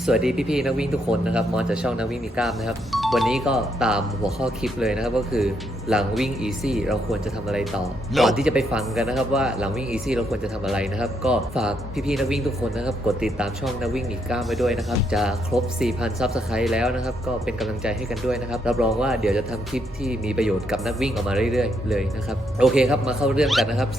สวัสดีพี่ๆนักวิ่งทุกคนนะครับมอสจากช่องนักวิ่งมีกล้ามนะครับ วันนี้ก็ตามหัวข้อคลิปเลยนะครับก็คือหลังวิ่ง Easy เราควรจะทำอะไรต่อ No. ก่อนที่จะไปฟังกันนะครับว่าหลังวิ่ง Easy เราควรจะทำอะไรนะครับ ก็ฝากพี่ๆนักวิ่งทุกคนนะครับ กดติดตามช่องนักวิ่งมีกล้ามไว้ด้วยนะครับ จะครบ 4,000 ซับสไครต์แล้วนะครับ ก็เป็นกำลังใจให้กันด้วยนะครับ รับรองว่าเดี๋ยวจะทำคลิปที่มีประโยชน์กับนักวิ่งออกมาเรื่อยๆ เลยนะครับ โอเคครับ มาเข้าเรื่องกันนะครับ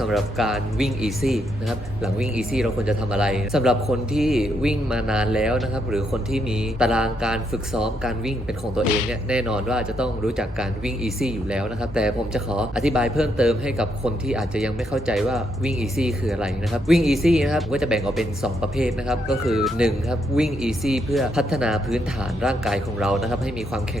สำหรับการวิ่ง Easy นะครับ หลังวิ่ง Easy เราควรจะทำอะไรสำหรับคนที่วิ่งมานานแล้วนะครับ หรือคนที่มีตารางการฝึกซ้อมการวิ่งเป็นของตัวเองเนี่ย แน่นอนว่าจะต้องรู้จักการวิ่ง Easy อยู่แล้วนะครับ แต่ผมจะขออธิบายเพิ่มเติมให้กับคนที่อาจจะยังไม่เข้าใจว่าวิ่ง Easy คืออะไรนะครับ วิ่ง Easy นะครับก็จะแบ่งออกเป็น 2 ประเภทนะครับ ก็คือ1ครับวิ่ง Easy เพื่อพัฒนาพื้นฐานร่างกายของเรานะครับ ให้มีความแข็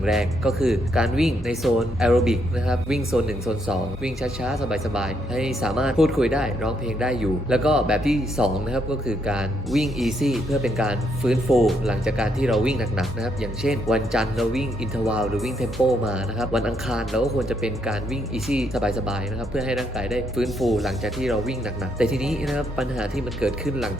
งแรงก็คือการวิ่งในโซนแอโรบิกนะครับวิ่งโซน1โซน2 วิ่งช้าๆ สบายๆ ให้สามารถพูดคุยได้ร้องเพลงได้อยู่ แล้วก็แบบที่2นะครับก็คือการวิ่ง Easy เพื่อเป็นการฟื้นฟูหลังจากการที่เราวิ่งหนักๆนะครับอย่างเช่น วันจันทร์เราวิ่งอินเทอร์วัลหรือวิ่งเทมโปมานะครับวันอังคารเราก็ควรจะเป็นการวิ่งอีซี่สบายๆนะครับเพื่อให้ร่างกายได้ฟื้นฟูหลังจากที่เราวิ่งหนักๆแต่ทีนี้นะครับปัญหาที่มันเกิดขึ้นหลัง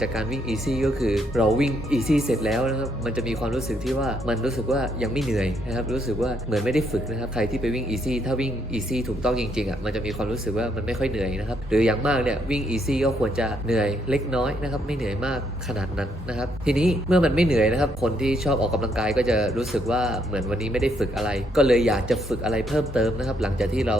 จากการวิ่งอีซี่ก็คือ เราวิ่งอีซี่เสร็จแล้วนะครับมันจะมีความรู้สึกที่ว่ามันรู้สึกว่ายังไม่เหนื่อยนะครับรู้สึกว่าเหมือนไม่ได้ฝึกนะครับใครที่ไปวิ่งอีซี่ถ้าวิ่งอีซี่ถูกต้องจริงๆอะมันจะมีความรู้สึกว่ามันไม่ค่อยเหนื่อยนะครับ หรืออย่างมากเนี่ยวิ่ง Easy ก็ควรจะเหนื่อยเล็กน้อยนะครับไม่เหนื่อยมากขนาดนั้นนะครับทีนี้เมื่อมันไม่เหนื่อยนะครับคนที่ชอบออกกำลังกายก็จะรู้สึกว่าเหมือนวันนี้ไม่ได้ฝึกอะไร ก็เลยอยากจะฝึกอะไรเพิ่มเติมนะครับหลังจากที่เรา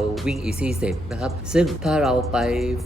วิ่ง Easy เสร็จนะครับซึ่งถ้าเราไป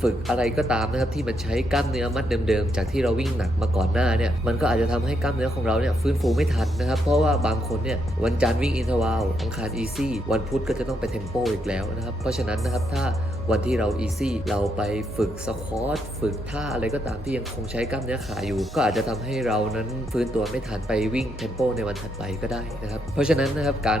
ฝึกอะไรก็ตามนะครับที่มันใช้กล้ามเนื้อมัดเดิมๆจากที่เราวิ่งหนักมาก่อนหน้าเนี่ยมันก็อาจจะทำให้กล้ามเนื้อของเราเนี่ยฟื้นฟูไม่ทันนะครับเพราะว่าบางคนเนี่ยวันจันทร์วิ่งอินทอร์วัลอังคาร Easy วันพุธก็จะต้องไปเทมโปอีกแล้วนะครับเพราะฉะนั้นนะครับถ้า วันที่เรา Easy เราไปฝึกสควอตฝึกท่าอะไรก็ตามที่ยังคงใช้กล้ามเนื้อขาอยู่ ก็อาจจะทำให้เรานั้นฟื้นตัวไม่ทันไปวิ่งเทมโปในวันถัดไปก็ได้นะครับเพราะฉะนั้นนะครับการ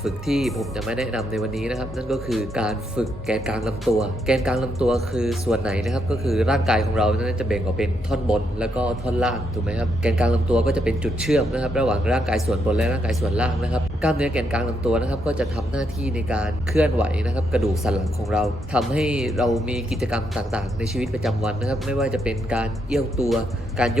ฝึกที่ผมจะไมาแนะนำในวันนี้นะครับ นั่นก็คือการฝึกแกนกลางลำตัว แกนกลางลำตัวคือส่วนไหนนะครับก็คือร่างกายของเรานั้นจะแบ่งออกเป็นท่อนบน แล้วก็ท่อนล่างถูกไหมครับแกนกลางลำตัวก็จะเป็นจุดเชื่อมนะครับ ระหว่างร่างกายส่วนบนและร่างกายส่วนล่างนะครับกล้ามเนื้อแกนกลางลำตัวนะครับก็จะทำหน้าที่ในการเคลื่อนไหวนะครับ กระดูกสันหลังของเราทำให้เรามีกิจกรรมต่างๆ ในชีวิตประจำวันนะครับ ไม่ว่าจะเป็นการเอี้ยวตัวการย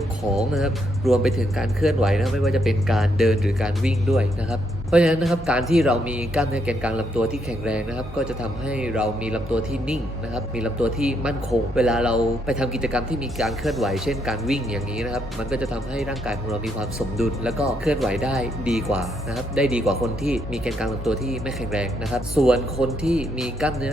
กของนะครับ รวมไปถึงการเคลื่อนไหวนะไม่ว่าจะเป็นการเดินหรือการวิ่งด้วยนะครับ เพราะฉะนั้นนะครับการที่เรามีกล้ามเนื้อแกนกลางลำตัวที่แข็งแรงนะครับก็จะทำให้เรามีลำตัวที่นิ่งนะครับมีลำตัวที่มั่นคง เวลาเราไปทำกิจกรรมที่มีการเคลื่อนไหว เช่นการวิ่งอย่างนี้นะครับมันก็จะทำให้ร่างกายของเรามีความสมดุล แล้วก็เคลื่อนไหวได้ดีกว่านะครับได้ดีกว่าคนที่มีแกนกลางลำตัวที่ไม่แข็งแรงนะครับส่วนคนที่มีกล้ามเนื้อ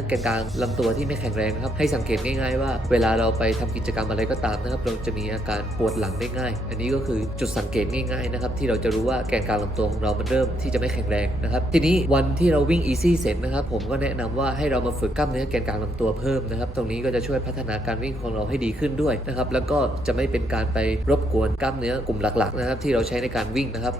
แกนกลางลำตัวที่ไม่แข็งแรงนะครับให้สังเกตง่ายๆว่า เวลาเราไปทำกิจกรรมอะไรก็ตามนะครับเราจะมีอาการปวดหลังได้ง่าย อันนี้ก็คือจุดสังเกตง่ายๆนะครับที่เราจะรู้ว่าแกนกลางลำตัวของเรามันเริ่มที่จะไม่แข็งแรงนะครับ ทีนี้วันที่เราวิ่ง easy เสร็จนะครับ ผมก็แนะนำว่าให้เรามาฝึกกล้ามเนื้อแกนกลางลำตัวเพิ่มนะครับ ตรงนี้ก็จะช่วยพัฒนาการวิ่งของเราให้ดีขึ้นด้วยนะครับ แล้วก็จะไม่เป็นการไปรบกวนกล้ามเนื้อกลุ่มหลักๆนะครับที่เราใช้ในการวิ่งนะครับ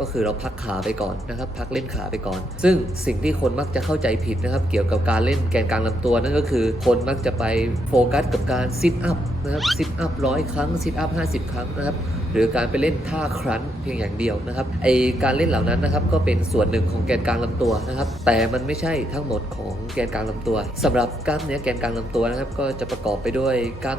ก็คือเราพักขาไปก่อนนะครับ พักเล่นขาไปก่อน ซึ่งสิ่งที่คนมักจะเข้าใจผิดนะครับ เกี่ยวกับการเล่นแกนกลางลำตัวนั่นก็คือ คนมักจะไปโฟกัสกับการซิทอัพนะครับซิทอัพร้อยครั้งซิทอัพ50 ครั้งนะครับ หรือการไปเล่นท่าครั้นเพียงอย่างเดียวนะครับไอการเล่นเหล่านั้นนะครับก็เป็นส่วนหนึ่งของแกนกลางลำตัวนะครับ แต่มันไม่ใช่ทั้งหมดของแกนกลางลำตัวสำหรับกล้ามเนื้อแกนกลางลำตัวนะครับ ก็จะประกอบไปด้วยกล้าม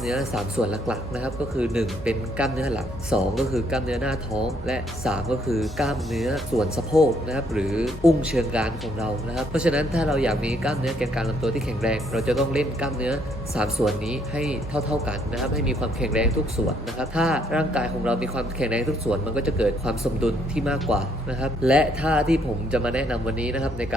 เนื้อ 3 ส่วนหลักๆนะครับ ก็คือ 1 เป็นกล้ามเนื้อหลัง 2 ก็คือกล้ามเนื้อหน้าท้อง และ 3 ก็คือกล้ามเนื้อส่วนสะโพกนะครับหรืออุ้งเชิงกรานของเรานะครับ เพราะฉะนั้นถ้าเราอยากมีกล้ามเนื้อแกนกลางลำตัวที่แข็งแรง เราจะต้องเล่นกล้ามเนื้อ 3 ส่วนนี้ให้เท่า ๆกันนะครับให้มีความแข็งแรงทุกส่วนนะครับ ถ้าร่างกายของเรามีความแข็งแรงทุกส่วนมันก็จะเกิดความสมดุลที่มากกว่านะครับ และท่าที่ผมจะมาแนะนำวันนี้นะครับในก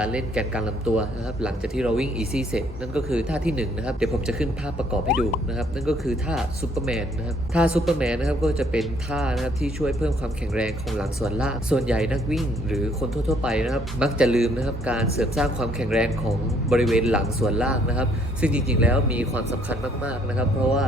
ารเล่นแกนกลางลำตัวนะครับ หลังจากที่เราวิ่ง easy เสร็จนั่นก็คือท่าที่หนึ่งนะครับเดี๋ยวผมจะขึ้นภาพประกอบให้ดูนะครับนั่นก็คือท่าซูเปอร์แมนนะครับท่าซูเปอร์แมนนะครับก็จะเป็นท่านะครับที่ช่วยเพิ่มความแข็งแรงของหลังส่วนล่างส่วนใหญ่นักวิ่ง หรือคนทั่วๆไปนะครับ มักจะลืมนะครับการเสริมสร้างความแข็งแรงของบริเวณหลังส่วนล่างนะครับ ซึ่งจริงๆแล้วมีความสำคัญมากๆนะครับ เพราะว่า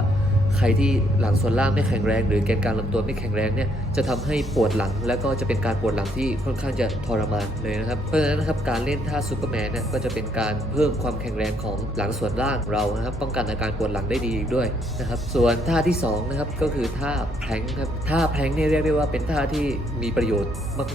ใครที่หลังส่วนล่างไม่แข็งแรง หรือแกนกลางลำตัวไม่แข็งแรงเนี่ยจะทำให้ปวดหลัง แล้วก็จะเป็นการปวดหลังที่ค่อนข้างจะทรมานเลยนะครับเพราะฉะนั้นนะครับการเล่นท่าซูเปอร์แมนเนี่ยก็จะเป็นการเพิ่มความแข็งแรงของหลังส่วนล่างเรานะครับป้องกันอาการปวดหลังได้ดีอีกด้วยนะครับส่วนท่าที่สองนะครับก็คือท่าแพลงค์ครับท่าแพลงค์เนี่ยเรียกได้ว่าเป็นท่าที่มีประโยชน์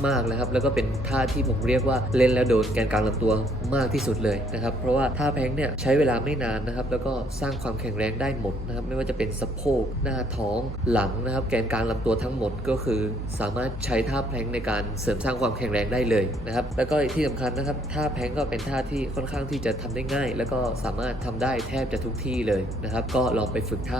มากๆนะครับแล้วก็เป็นท่าที่ผมเรียกว่าเล่นแล้วโดนแกนกลางลำตัวมากที่สุดเลยนะครับเพราะว่าท่าแพลงค์เนี่ยใช้เวลาไม่นานนะครับแล้วก็สร้างความแข็งแรงได้หมดนะครับไม่ว่าจะเป็นสสะโพก หน้าท้องหลังนะครับแกนกลางลำตัวทั้งหมดก็คือ สามารถใช้ท่าแพลงในการเสริมสร้างความแข็งแรงได้เลยนะครับแล้วก็ที่สำคัญนะครับท่าแพลงก็เป็นท่าที่ค่อนข้างที่จะทำได้ง่าย แล้วก็สามารถทำได้แทบจะทุกที่เลยนะครับก็ลองไปฝึกท่า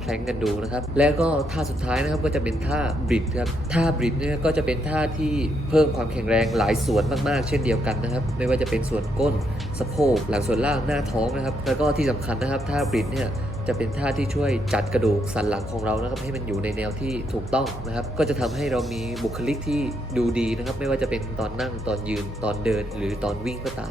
แพลงกันดูนะครับแล้วก็ท่าสุดท้ายนะครับก็จะเป็นท่าบริดครับท่าบริดเนี่ยก็จะเป็นท่าที่เพิ่มความแข็งแรงหลายส่วนมากๆ เช่นเดียวกันนะครับไม่ว่าจะเป็นส่วนก้นสะโพกหลังส่วนล่างหน้าท้องนะครับแล้วก็ที่สำคัญนะครับท่าบริดเนี่ย จะเป็นท่าที่ช่วยจัดกระดูกสันหลังของเรานะครับให้มันอยู่ในแนวที่ถูกต้องนะครับ ก็จะทำให้เรามีบุคลิกที่ดูดีนะครับ ไม่ว่าจะเป็นตอนนั่งตอนยืนตอนเดิน หรือตอนวิ่งก็ตาม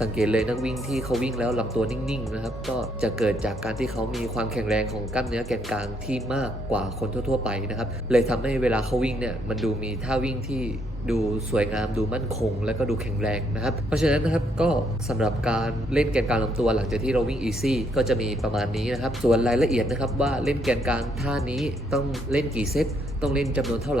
สังเกตเลยนักวิ่งที่เขาวิ่งแล้วลำตัวนิ่งๆนะครับ ก็จะเกิดจากการที่เขามีความแข็งแรงของกล้ามเนื้อแกนกลางที่มากกว่าคนทั่ว ๆ ไปนะครับ เลยทำให้เวลาเขาวิ่งเนี่ยมันดูมีท่าวิ่งที่ ดูสวยงามดูมั่นคง แล้วก็ดูแข็งแรงนะครับ เพราะฉะนั้นนะครับก็สำหรับการเล่นแกนกลางลำตัวหลังจากที่เราวิ่งอีซี่ก็จะมีประมาณนี้นะครับ ส่วนรายละเอียดนะครับว่าเล่นแกนกลางท่านี้ต้องเล่นกี่เซตต้องเล่นจำนวนเท่าไ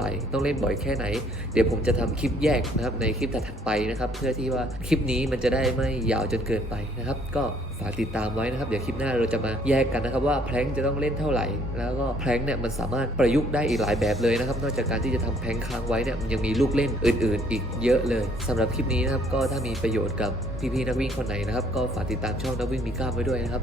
หร่ ต้องเล่นบ่อยแค่ไหน เดี๋ยวผมจะทำคลิปแยกนะครับในคลิปถัดไปนะครับ เพื่อที่ว่าคลิปนี้มันจะได้ไม่ยาวจนเกินไปนะครับ ก็ฝากติดตามไว้นะครับ เดี๋ยวคลิปหน้าเราจะมาแยกกันนะครับ ว่าแพลงจะต้องเล่นเท่าไหร่ แล้วก็แพลงเนี่ยมันสามารถประยุกต์ได้อีกหลายแบบเลยนะครับ นอกจากการที่จะทำแพลงค้างไว้เนี่ยมันยังมีลูกเล่นอื่น ๆ อีกเยอะเลยสำหรับคลิปนี้นะครับก็ถ้ามีประโยชน์กับพี่ๆนักวิ่งคนไหนนะครับ ก็ฝากติดตามช่องนักวิ่งมีกล้ามไว้ด้วยนะครับ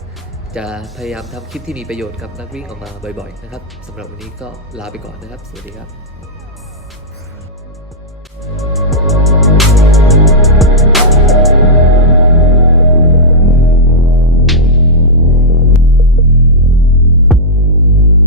จะพยายามทำคลิปที่มีประโยชน์กับนักวิ่งออกมาบ่อย ๆ นะครับสำหรับวันนี้ก็ลาไปก่อนนะครับ สวัสดีครับ